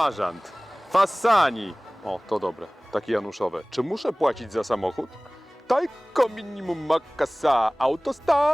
Bażant. Fassani. O, to dobre. Takie januszowe. Czy muszę płacić za samochód? Tajko minimum makasa autosta.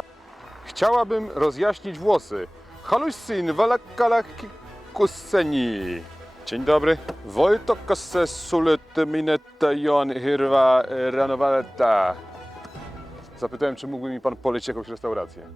Chciałabym rozjaśnić włosy. Halusin valakkalakikuseni. Dzień dobry. Voito kosse sulet minetta jon hirva ranovaletta. Zapytałem, czy mógłby mi pan polecić jakąś restaurację.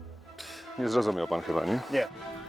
Nie zrozumiał pan chyba, nie?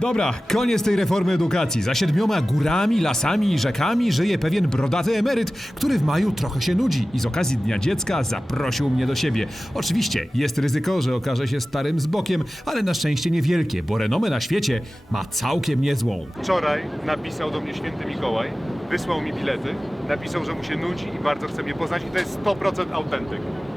Dobra, koniec tej reformy edukacji. Za siedmioma górami, lasami i rzekami żyje pewien brodaty emeryt, który w maju trochę się nudzi i z okazji Dnia Dziecka zaprosił mnie do siebie. Oczywiście jest ryzyko, że okaże się starym z bokiem, ale na szczęście niewielkie, bo renomę na świecie ma całkiem niezłą. Wczoraj napisał do mnie święty Mikołaj, wysłał mi bilety, napisał, że mu się nudzi i bardzo chce mnie poznać i to jest 100% autentyk.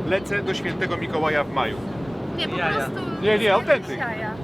Lecę do świętego Mikołaja w maju. Nie, po prostu... Nie, nie, autentyk.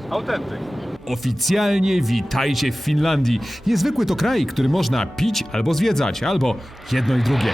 Autentyk. Oficjalnie witajcie w Finlandii. Niezwykły to kraj, który można pić albo zwiedzać, albo jedno i drugie.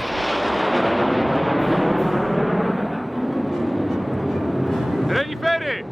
Renifery!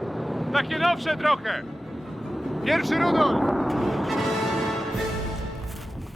Takie nowsze trochę! Pierwszy Rudolf!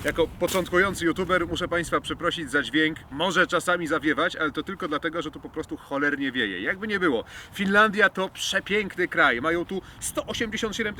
Jako początkujący youtuber muszę Państwa przeprosić za dźwięk. Może czasami zawiewać, ale to tylko dlatego, że tu po prostu cholernie wieje. Jakby nie było. Finlandia to przepiękny kraj. Mają tu 187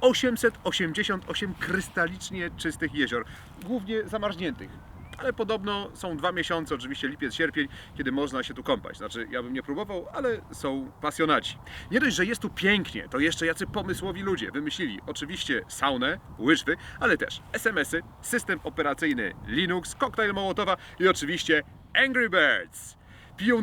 888 krystalicznie czystych jezior. Głównie zamarzniętych. Ale podobno są dwa miesiące, oczywiście lipiec, sierpień, kiedy można się tu kąpać. Znaczy, ja bym nie próbował, ale są pasjonaci. Nie dość, że jest tu pięknie, to jeszcze jacy pomysłowi ludzie wymyślili oczywiście saunę, łyżwy, ale też SMS-y, system operacyjny Linux, koktajl Mołotowa i oczywiście Angry Birds. Piją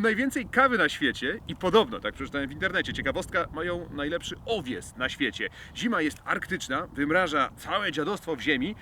najwięcej kawy na świecie i podobno, tak przeczytałem w internecie, ciekawostka, mają najlepszy owies na świecie. Zima jest arktyczna, wymraża całe dziadostwo w ziemi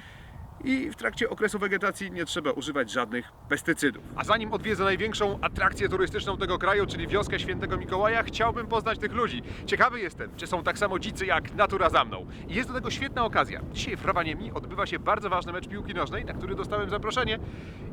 i w trakcie okresu wegetacji nie trzeba używać żadnych pestycydów. A zanim odwiedzę największą atrakcję turystyczną tego kraju, czyli wioskę Świętego Mikołaja, chciałbym poznać tych ludzi. Ciekawy jestem, czy są tak samo dzicy jak natura za mną. I jest do tego świetna okazja. Dzisiaj w Rovaniemi odbywa się bardzo ważny mecz piłki nożnej, na który dostałem zaproszenie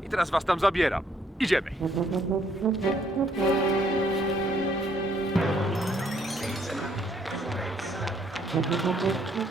i teraz was tam zabieram. Idziemy.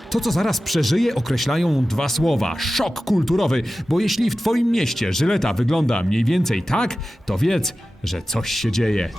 To, co zaraz przeżyje, określają dwa słowa: szok kulturowy. Bo jeśli w Twoim mieście Żyleta wygląda mniej więcej tak, to wiedz, że coś się dzieje.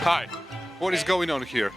Hi. What is going on here?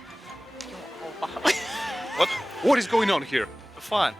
What? What is going on here? Fine.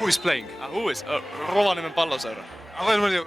Who is playing? Uh, who is? Uh, Rovaniemen palloseura.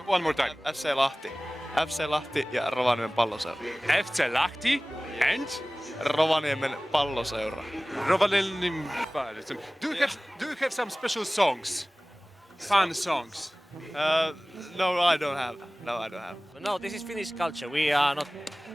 One more time. FC Lahti. FC Lahti ja Rovaniemen palloseura. FC Lahti and Rovaniemen palloseura. Rovaniemi. Do you have Do you have some special songs? Fun songs. Uh, no, I don't have. No, I don't have. No, this is Finnish culture. We are not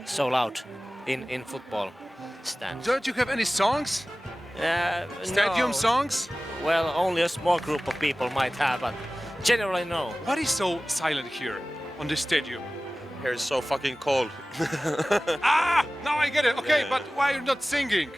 so loud in, in football stands. Don't you have any songs? Uh, Stadium no. songs? Well, only a small group of people might have, but generally no. What is so silent here on the stadium? Here is so fucking cold. Ah, now I get it. Okay, but why are you not singing?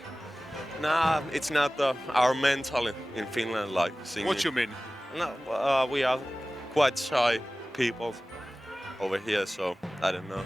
Nah, it's not uh, our mental in Finland like singing. What you mean? No, uh, we are quite shy people over here, so I don't know.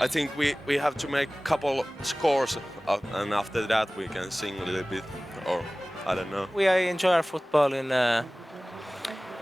I think we, we have to make a couple scores, uh, and after that we can sing a little bit, or I don't know. we uh, enjoy our football in a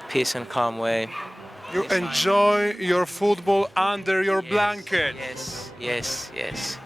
peace and calm way. You enjoy your football under your blanket. Yes, yes, yes.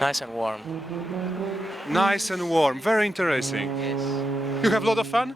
Nice and warm. Nice and warm. Very interesting. Yes. You have a lot of fun?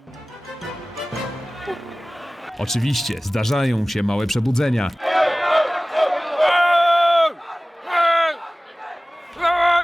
Oczywiście zdarzają się małe przebudzenia,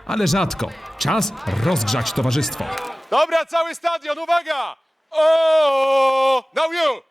ale rzadko. Czas rozgrzać towarzystwo. Dobra, cały stadion, uwaga! O! Now you!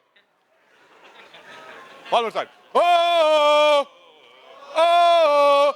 One more time. O! O!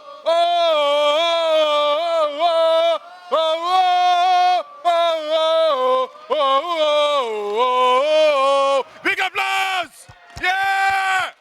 O! Big applause! Yeah!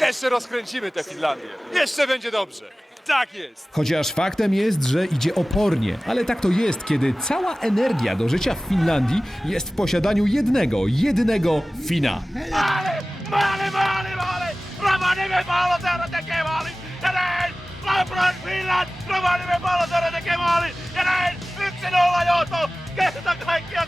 Jeszcze rozkręcimy tę Finlandię. Jeszcze będzie dobrze. Tak jest. Chociaż faktem jest, że idzie opornie, ale tak to jest, kiedy cała energia do życia w Finlandii jest w posiadaniu jednego, jedynego Fina. Maali, maali, maali! Rovaniemen palloseura tekee maali! Ja näin! LeBron Finland! Rovaniemen palloseura tekee maali! Ja näin! 1-0 johto! kerta kaikkia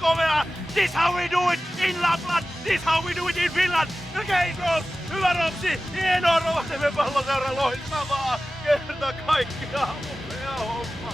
komea! This how we do it in Lapland! This how we do it in Finland! Okay, girls! Hyvä Ropsi! Hienoa Rovaniemen palloseura loistavaa! Kerta kaikkiaan upea homma!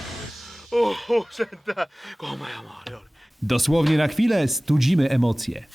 Uhu, sentään komea maali oli. Dosłownie na chwilę studzimy emocje.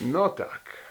No tak.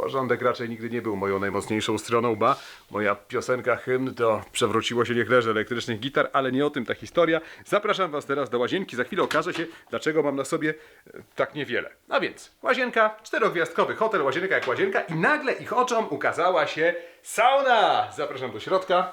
Porządek raczej nigdy nie był moją najmocniejszą stroną, ba moja piosenka hymn to przewróciło się niech leży elektrycznych gitar, ale nie o tym ta historia. Zapraszam was teraz do łazienki. Za chwilę okaże się, dlaczego mam na sobie e, tak niewiele. A więc, łazienka, czterogwiazdkowy hotel, łazienka jak łazienka i nagle ich oczom ukazała się sauna! Zapraszam do środka.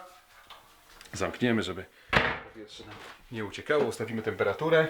Zamkniemy, żeby powietrze nam nie uciekało. Ustawimy temperaturę.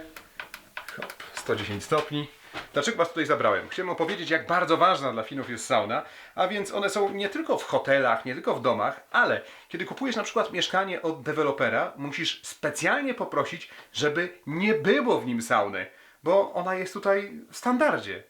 Hop, 110 stopni. Dlaczego Was tutaj zabrałem? Chciałem opowiedzieć, jak bardzo ważna dla Finów jest sauna, a więc one są nie tylko w hotelach, nie tylko w domach, ale kiedy kupujesz na przykład mieszkanie od dewelopera, musisz specjalnie poprosić, żeby nie było w nim sauny, bo ona jest tutaj w standardzie.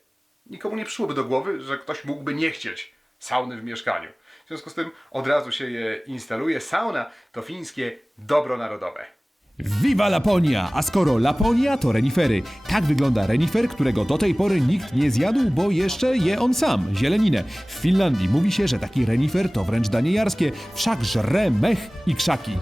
Nikomu nie przyszłoby do głowy, że ktoś mógłby nie chcieć sauny w mieszkaniu. W związku z tym od razu się je instaluje. Sauna to fińskie dobro narodowe. Viva Laponia! A skoro Laponia, to renifery. Tak wygląda renifer, którego do tej pory nikt nie zjadł, bo jeszcze je on sam, zieleninę. W Finlandii mówi się, że taki renifer to wręcz danie jarskie, wszak żre mech i krzaki.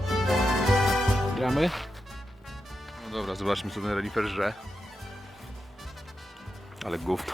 Gramy? No dobra, zobaczmy co ten renifer żre. Ale gówno.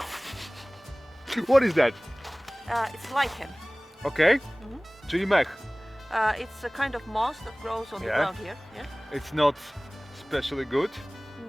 What is that? Uh, it's lichen. Okej? Czyli mech. Uh, it's a kind of moss that grows on Yeah. the ground here. Yeah. It's not specially good.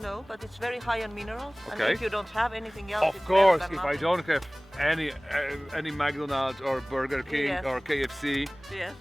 No, but it's very high on minerals. Okay. And if you don't have anything else, Of it's course, than if I nothing. don't have any uh, any McDonald's or Burger King Yes. or KFC, Yes.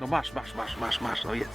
No masz, masz, masz, masz, masz, no jedz.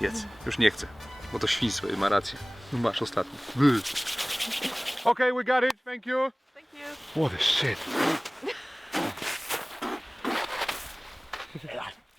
Jedz. Już nie chcę, bo to świństwo i ma rację. No masz ostatni. okay, we got it. Thank you. Thank you. What a shit.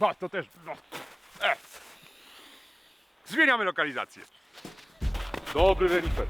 No, to też. No. E. Zmieniamy lokalizację. Dobry renifer.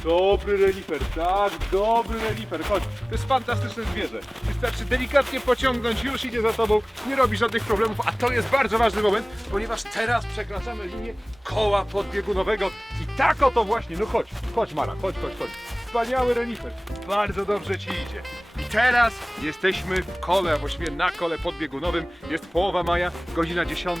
Dobry renifer, tak, dobry renifer. Chodź, to jest fantastyczne zwierzę. Wystarczy delikatnie pociągnąć, już idzie za tobą, nie robi żadnych problemów, a to jest bardzo ważny moment, ponieważ teraz przekraczamy linię koła podbiegunowego i tak oto właśnie, no chodź, chodź Mara, chodź, chodź, chodź. Wspaniały renifer, bardzo dobrze ci idzie. I teraz jesteśmy w kole, a właściwie na kole podbiegunowym. Jest połowa maja, godzina 10,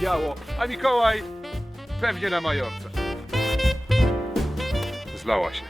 biało, a Mikołaj pewnie na Majorce. Zlała się.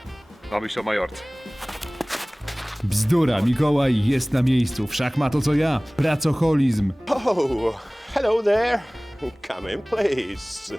Ma myśl o Majorce. Bzdura, Mikołaj jest na miejscu, wszak ma to co ja, pracoholizm. Oh, hello there. Come in, please.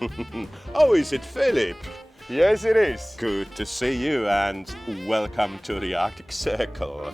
oh, is it Philip? Yes, it is. Good to see you and welcome to the Arctic Circle.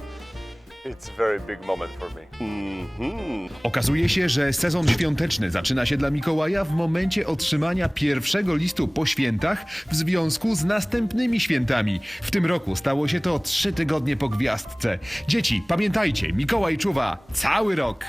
It's very big moment for me. hmm Okazuje się, że sezon świąteczny zaczyna się dla Mikołaja w momencie otrzymania pierwszego listu po świętach w związku z następnymi świętami. W tym roku stało się to trzy tygodnie po gwiazdce. Dzieci, pamiętajcie, Mikołaj czuwa cały rok.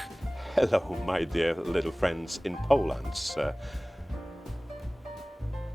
Hello, my dear little friends in Poland. Uh,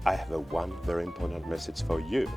I have a one very important message for you.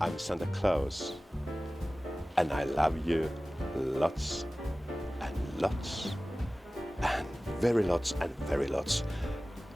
I'm Santa Claus, and I love you lots and lots and very lots and very lots.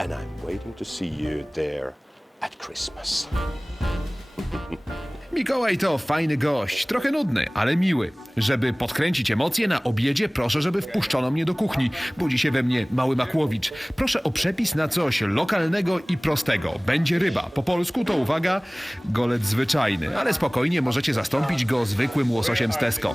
And I'm waiting to see you there at Christmas. Mikołaj to fajny gość, trochę nudny, ale miły. Żeby podkręcić emocje na obiedzie, proszę, żeby wpuszczono mnie do kuchni. Budzi się we mnie mały Makłowicz. Proszę o przepis na coś lokalnego i prostego. Będzie ryba. Po polsku to uwaga, golec zwyczajny, ale spokojnie możecie zastąpić go zwykłym łososiem z Tesco.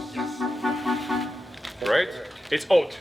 Right? It's oat.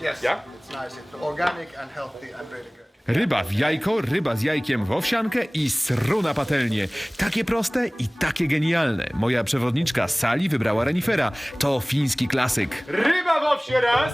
Yes, Yeah? it's nice. It's organic and healthy and really good. Ryba w jajko, ryba z jajkiem w owsiankę i sru na patelnię. Takie proste i takie genialne. Moja przewodniczka z sali wybrała renifera. To fiński klasyk. Ryba w owsie raz.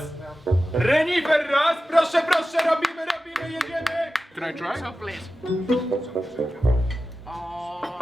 Renifer raz. Proszę, proszę, robimy, robimy, jedziemy. Can I try? So please.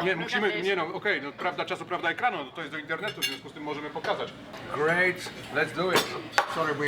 Nie, musimy, nie no, okej, no prawda czasu, prawda ekranu, no to jest do internetu, w związku z tym możemy pokazać. Great, let's do it. Sorry, we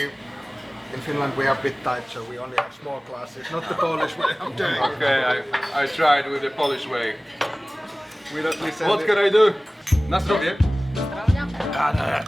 in Finland we are a bit tight, so we only have small classes. Not the Polish way. I'm doing. Okay, I, I tried with the Polish way. We don't listen. What can I do? Na zdrowie.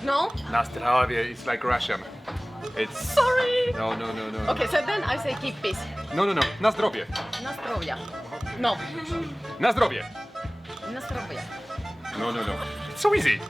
No? Na zdrowie, it's like Russian. It's... Sorry. No, no, no, no. Okay, so then I say keep peace. No, no, no. Na zdrowie. Na zdrowie. No. Na zdrowie. Na zdrowie. No, no, no. It's so easy.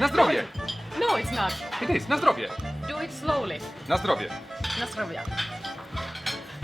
Na zdrowie. No, it's not. It is. Na zdrowie. Do it slowly. Na zdrowie. Na zdrowie.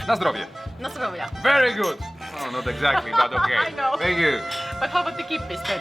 Na zdrowie. Na zdrowie. Very good. Oh, not exactly, but okay. I know. Thank you. But how about the kippis then?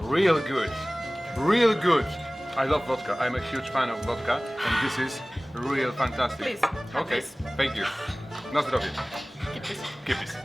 Real good. Real good. I love vodka. I'm a huge fan of vodka, and this is real fantastic. Please, have Okay, this. thank you. Na zdrowie. Kippis. Kipis.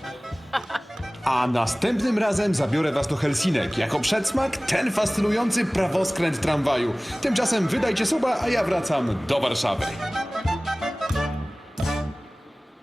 A następnym razem zabiorę was do Helsinek. Jako przedsmak ten fascynujący prawoskręt tramwaju. Tymczasem wydajcie suba, a ja wracam do Warszawy.